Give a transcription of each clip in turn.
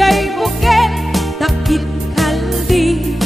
Jay bukan takit kaldi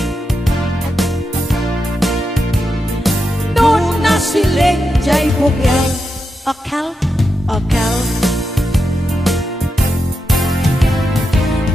Doon na sila Jay bukan Okal, okal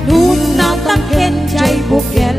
Doon na tangken Jay bukan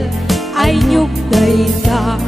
Ay nyugday ta.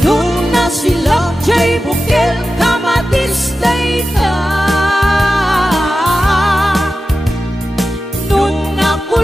Doon na sila Jay bukan Kamatis day ta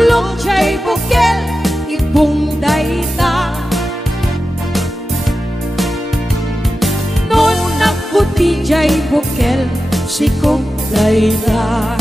lúc chạy vô kết ít vùng đầy ta. Nôn nắp phút đi chạy vô si kung đầy ta.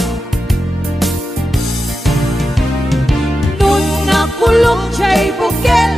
Nôn nắp phút lúc chạy vô kết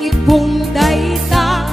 ít vùng ta.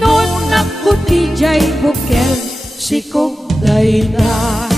Nôn nắp phút đi chạy vô si kung đầy ta.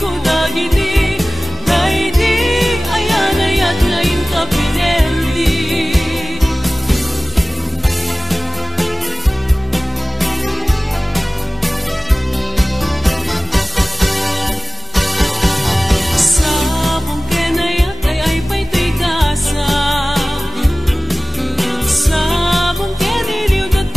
孤单一人。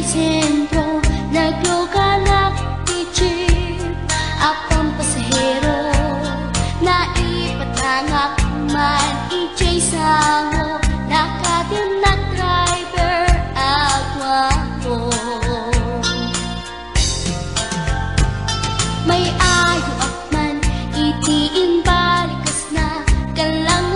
waiting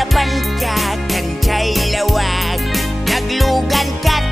Anapan ka kancay lawag Naglugan kat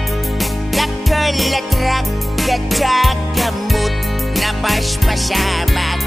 Kakalatrak Kacakamut Napaspasamak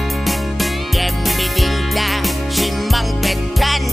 Gamitin ta Simang petkan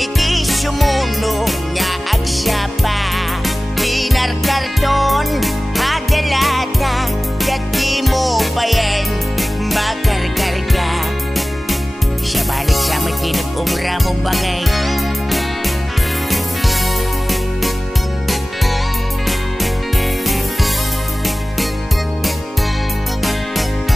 Iti sumuno nga agsapa. Dinar karton Adalata Dati mo pa yan Makarkarga Siya balik sa matinag umra mong bagay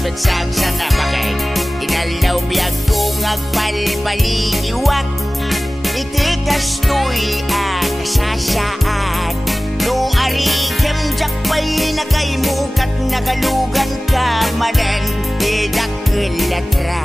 Ang suspensang sa nabakay Inalaw biyag kong agpalbaliiwak Iti kastoy ang sasaan No arigam jakpay na kay mukat nagalugan ka manan Tidak kelatra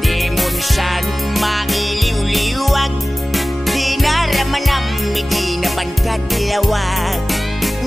Di munsan mailiw-liwag. Di naramanam iti nabankat lawag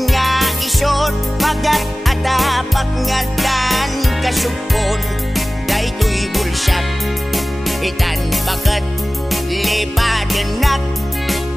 Nga isot pagat atapak nga dan kasupon Daytoy bulsat Itan bagat lipadenak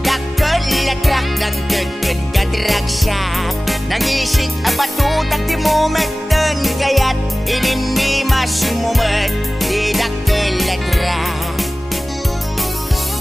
Dakkel latrak ng degen kadragsak Nangisik apatutak di momenten Kayat. Inimi mas mumet Di dakkel latrak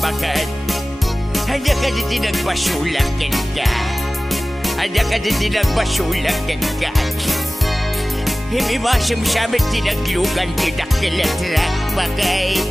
Bakit? Handa ka di tinagpasulakin ka Handa ka di tinagpasulakin Himi masam samit tinaglugan di dakkel latrak Bagay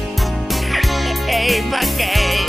Eh, bagay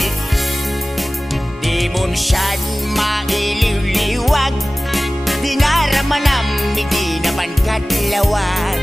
Di mo siyan mailiw-liwag Di naramanam, hindi naman kadlawag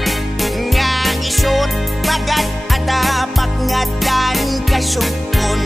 Nga isot, pagat at apak nga dan kasupon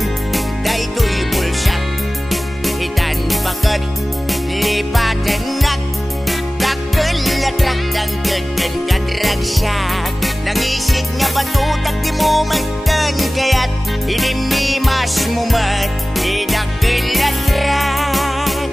Kaya't inimi mas mumat Di dakkel latrak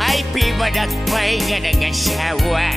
Ay pibadak pa'y nga nangasawa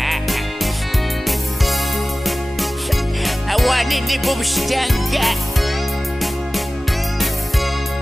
Awanin ni bumstang ka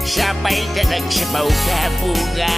Sabay ka nagsabaw ka bunga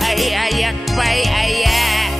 Ay ayak pa'y ayak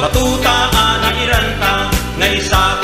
Matuta anak iranta ngay sa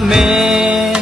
amin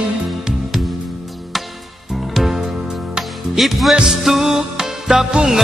Ipwesto tapunganin.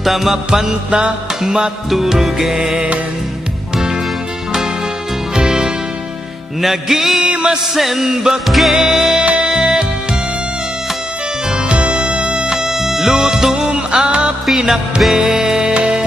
Tamapanta maturugen Nagimasen bakit Lutum a pinakbet.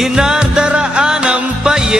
Dinardaraan ang payen.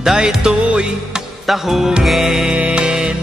Daytoy tahungin.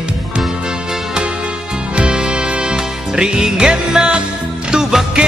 Riingen na tubakin.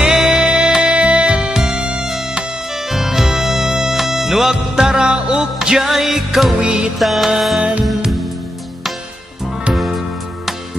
Nuag taraok jay kawitan.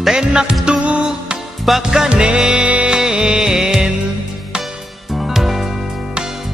Tenak tu pakanin.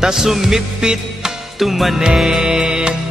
ta sumipit tumanen.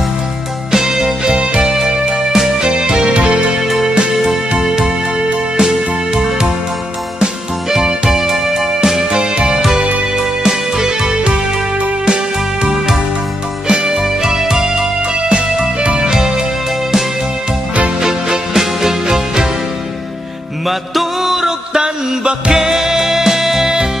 maturog tan bakit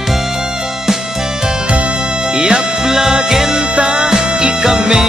Iaplagenta ikame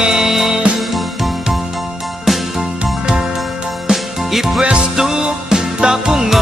Ipwesto tapunganin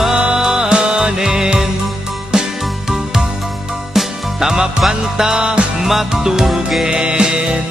Tamapanta maturugen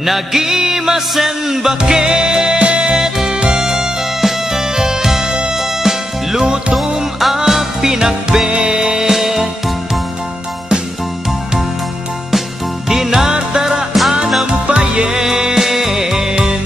Nagimasen bakit pinakbet Dinardaraan ang bayen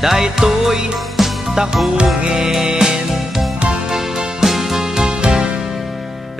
Daytoy tahungin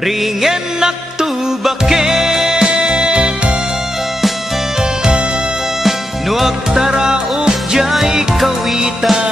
Ringen naktubakin Nuag taraog jay kawitan.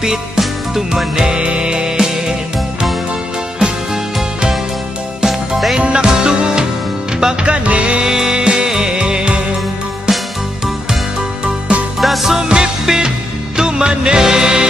pipit tumanen Tay naktu pakanen Da sumipit tumanen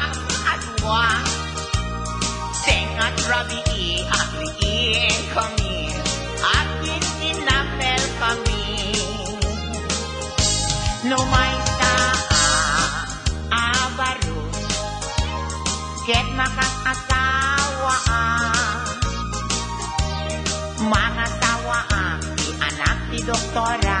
história.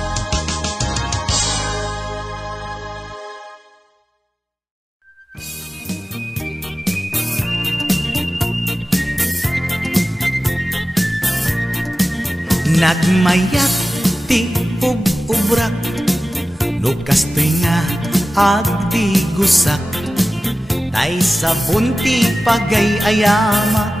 Tay sa bunti pagay ayama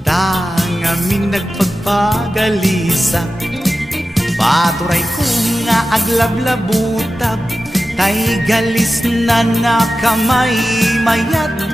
Tangamin nagpagpagalisak Paturay ko nga aglablabutab Tay galis na nakamay mayat.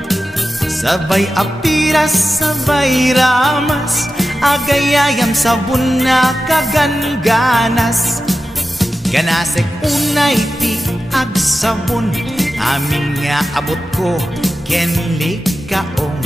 Sabay apiras, sabay ramas Agayayam sabon na kaganganas. Ganasek unay ti agsabon Amin nga abot ko kenli kaong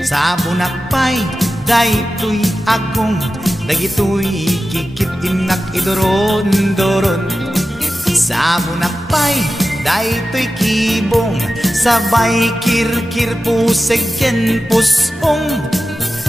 Sabon akpay daytoy agong Dagitoy kikit inak idoron-doron Sabon akpay daytoy kibong Sabay kirkir puseg ken pusong.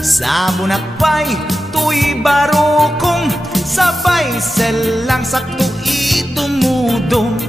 Sabon akpay tuy barukong Sabay selang sakto itumudong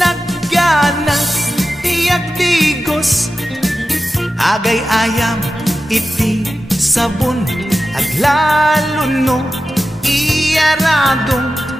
Nagganas tiyak digos Agay ayam iti sabon Aglalo no iyaradong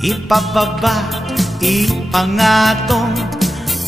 Ipababa ipangatong.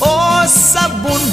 O sabon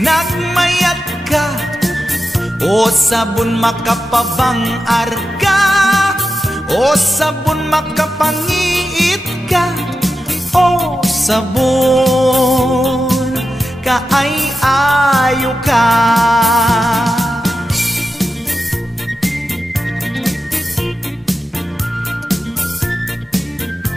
nagmayat ka O sabon makapabang arka. O sabon makapangiit ka O sabon kaay ayo ka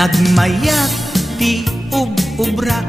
Nagmayat ti ub-ubrak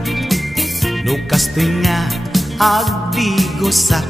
Lukas to'y nga agdi gusak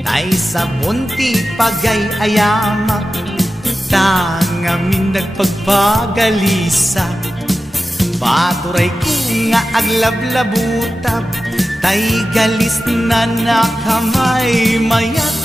Tay sa bunti pagay ayamak Tangamin nagpagpagalisak Paturay ko nga aglablabutab Tay galis na nakamay mayat.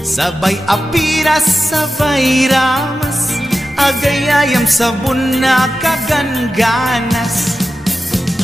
Sabay apiras, sabay ramas Agayayam sabon na kaganganas.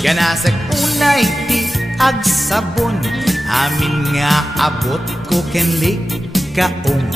Ganasag unay ti agsabon Amin nga abot ko kenlik kaong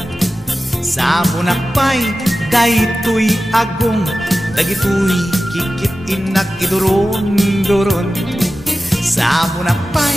Sabon akpay daytoy agong Dagitoy kikit inak iduron-duron Sabon akpay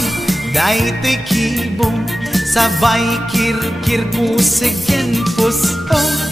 Daytoy kibong Sabay kirkir pusigen puso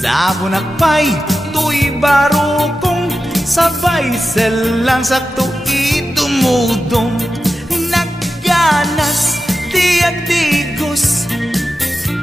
Sabon akpay Tuy barukong Sabay selang sakto itumudong Nagganas Tiyak tigos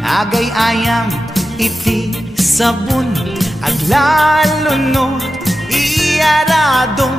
Agay ayam iti sabon. Aglalo no iarado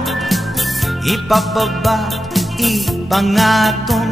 Ipababa ipangaton.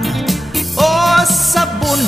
O sabon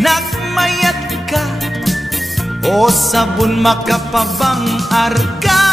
nagmayat ka O sabon makapabang arga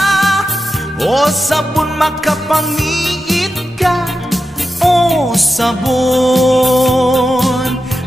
O sabon makapangiit ka. O sabon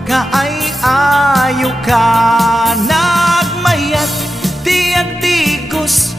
kaay ayo ka. Nagmayat tiyak tigos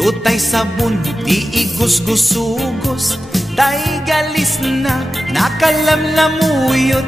Lutay sabon di igos-gusugos Tay galis na nakalamlamuyot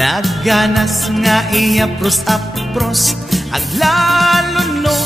Nagganas nga iapros-apros Aglalo no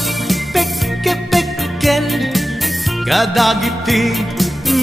pekke-pekkel Kadagiti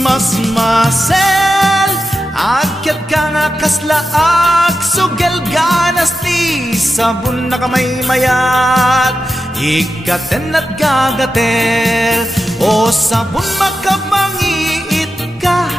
mas masel. Akyat ka nga kaslaak Sugel ganas ti sabon na kamay mayat. Ikaten at gagatel. O sabon makamangiit ka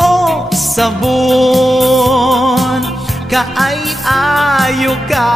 O sabon kaay ayo ka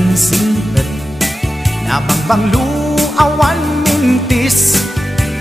nasingsingpet Nabangbanglu awan mintis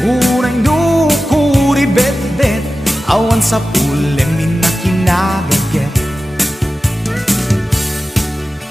Urang dukuri bet-bet Awan sa pulim minakinagaget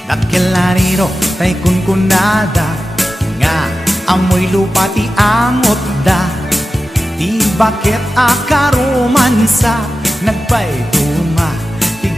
Nakilariro tay kunkunada Nga amoy lupa ti amot da. Di bakit akaromansa Nagpay duma ti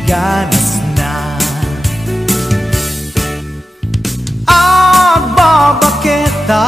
Agbabaketa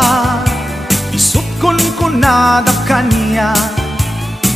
Isut kun kunada kanya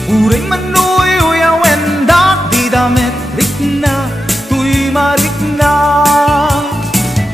Uray manuy uyawenda Di damit rikna Tuy marikna.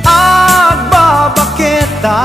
Agbabaketa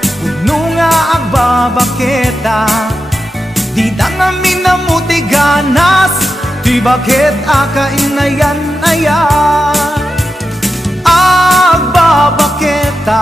Puno nga agbabaketa. Di dangamin na mutiganas Di bakit akainayan aya Agbabaketa Puno nga agbabaketa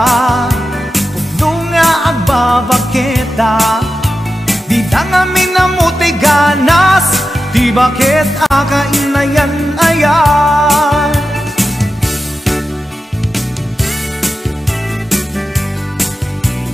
Di dangamin na mutiganas Di bakit akainayan aya ayan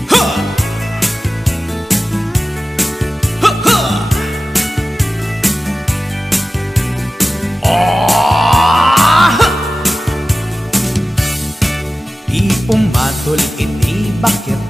Ha! Ha, ha! Ah! Ha! Ipumatol iti bakit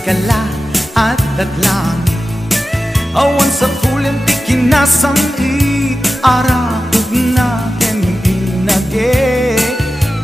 Kaskala at daglang Awan sa pulim ti kinasam i Arakog na ken inage.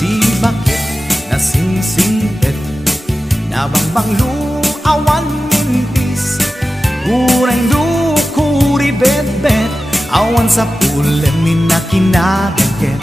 Di bakit nasingsingpet Nabangbang luawan mintis Uray lukuri bet-bet. Awan sa pulim minakinagagget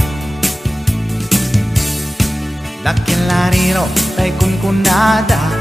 Lakilariro tay kunkunada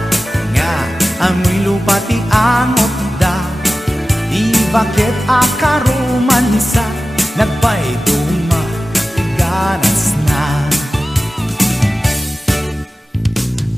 Nga amoy lupa ti angot da. Di bakit akarumansa Nagpay duma ganas na.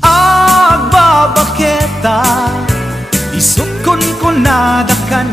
Agbabaketa Isukon ko nada kaniya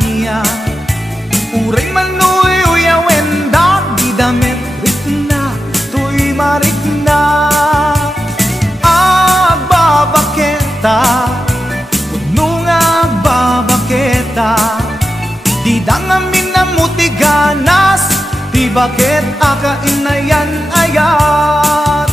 Bakit akainayan ayat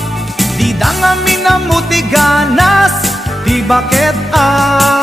Di dangamin na mutiganas Di bakit ah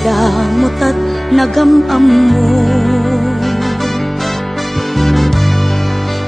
Di damot at nagamam mo.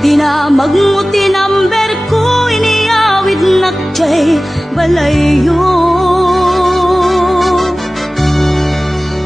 Di na magmuti number ko Iniawid nakchay balayo.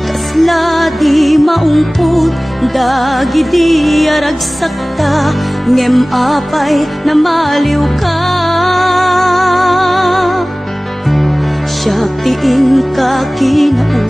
Kasla di maungput Dagi di aragsakta Ngem apay na maliw ka. Siya tiin ka kinauma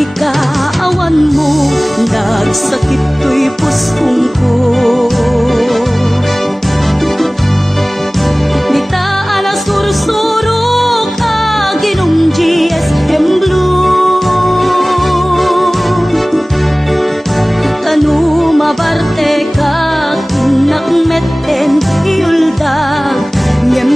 Iti kaawan mo Nagsakit to'y pusong ko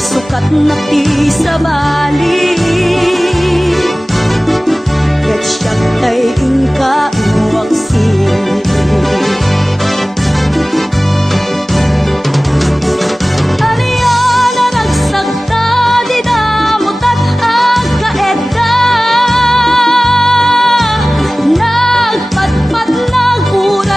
sukat na di sa bali. Kaya't siya'y ingkain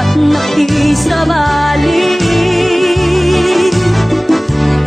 dapat nakisabali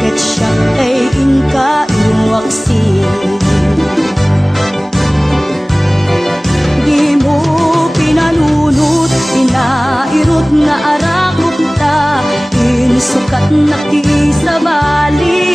Ket siya kay inka inwaksi Di mo pinanunot, pinairot na. Arakot ta Insukat nakisabali.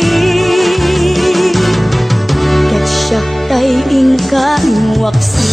Ket siya kay inka inwaksi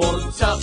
borsak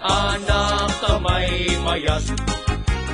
Anak kamay mayas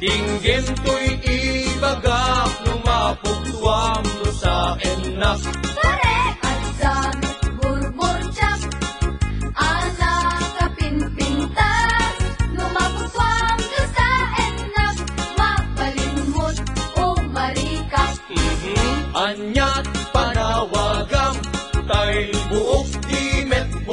Tingin to'y ibagak Lumapog tuwam sa enak Tore!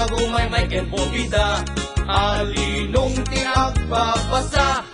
sa gumay may ken bobida Alinong tinagpapasa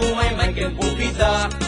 suma y me que.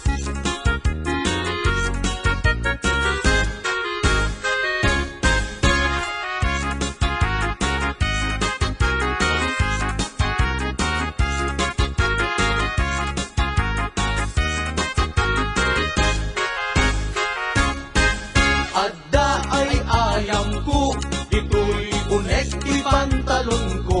alon ko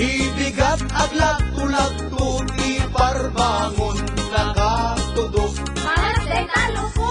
Ibigat aglat tulak tuti parbangon nakatudok Manas day talo ko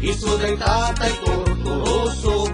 Iso day tatay torturoso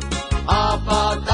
Apat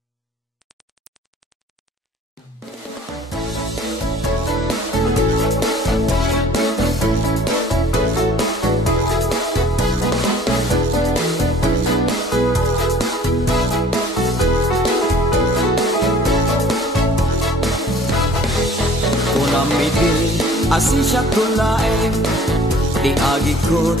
agikot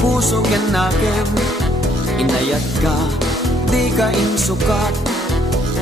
puso ken nakem. Inayat ka di ka insukat.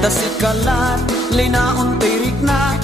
Tasikalat linaon tirik na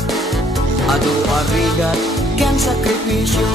Ado arigat ken sakripisyo.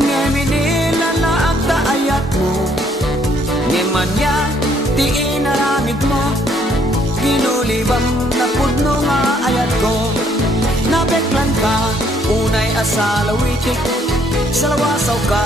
Ngeminila na agta ayat mo. Ngemanya ti inaramid mo. Kinulibang na pudno nga ayat ko. Nabeklan ka, unay asalawitik Salawasaw ka,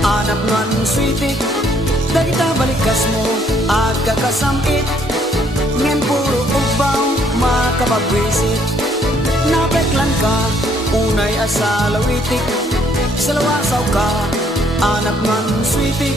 anap ngan switik Dagita balikas mo, at kakasamit Ngem puro ubaw, makapagwisit. Nabeklan ka, unay asalawitik. Salawasaw ka, anap ngan switik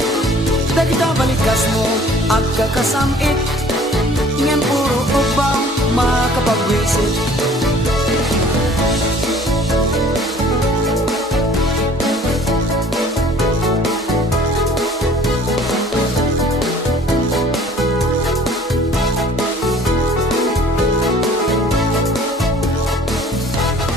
Dagita balikas mo, at kakasamit Ngem puro ubaw, makapagwisit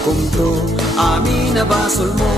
To amin na basol mo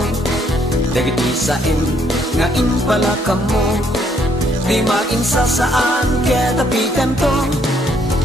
Dagiti sain nga impalakam mo Di mainsa saan kaya tapikan to.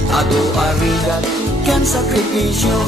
Ado arigat ken sakripisyo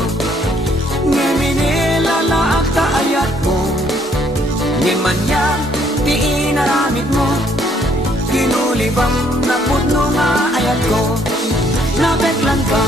Ngeminila laak ta ayat mo. Ngemanya ti inaramid mo. Kinulibang na pudno nga ayat ko. Nabeklan ka,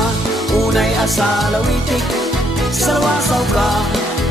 unay asalawitik Salawasaw ka,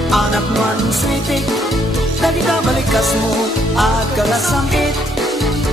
anak man switik Dali ka balikas mo, at kalasamit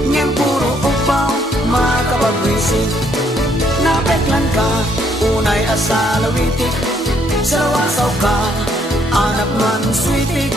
Ngem puro upaw, makapagwisit Nabeklan ka, unay asalawitik. Salawasaw ka, anak man switik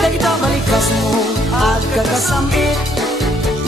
Dali ka balikas mo, at kakasamit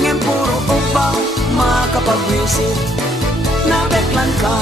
Ngem puro upaw, makapagwisit Nabeklan ka,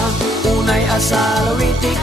unay asalawitik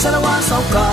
Salawasaw ka,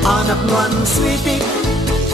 anak nuan switik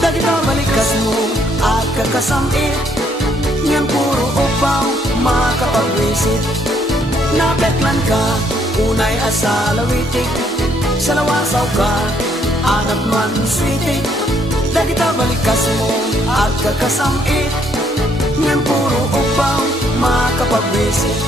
Dagi ka balikas mo, at kakasamit Ngayon puro upaw, makapagwisit. Nabeklan ka, unay asalawitik. Salawasaw ka, anak nuan switik Dagi ka balikas mo, at kakasamit Ngayon puro upaw, makapagwisit.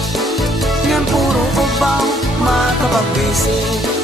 Ngayon puro upaw, makapagwisit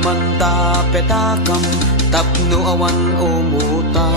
manta petakam, tapnu awan umuta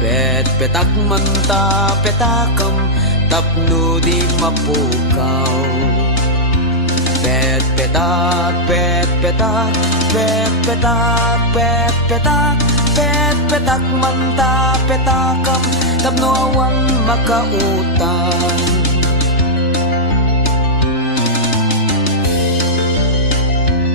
Pet petak manta petakam, tapnu di mapukaw Pet petak, pet petak, pet petak, pet petak, pet petak manta petakam, tapnu awan makautan.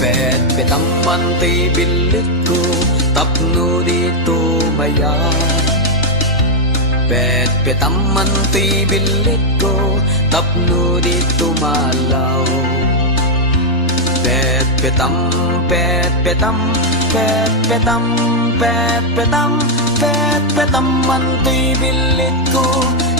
pet pe tam man te bin lit tu tap nu di tu maya pet pe tam man te bin lit tu tap nu di tu malau pet pe tam pet pe tam pet pe tam pet pe tam pet pe tam man te bin lit tu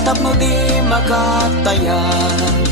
tap nu di makatayan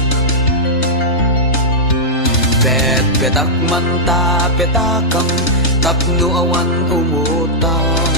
Pet petak manta petakang tapno awan umutang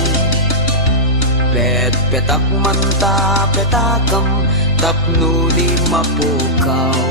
Pet petak manta petakam tapno di mapukaw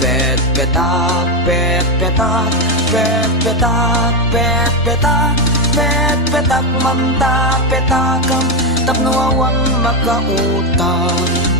Pet petak pet petak pet petak pet petak pet petak manta petakam tapno awan makautang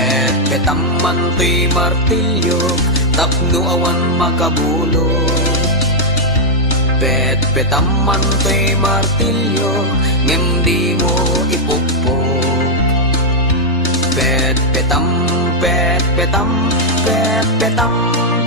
Pet petam mantoy martilyo Tapno awan makabulo Pet petam mantoy martilyo Ngem di mo ipupog Pet petam pet petam Pet petam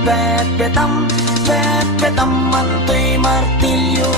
pet petam Pet petam mantoy martilyo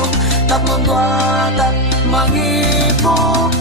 Tapno duwatat mangipupog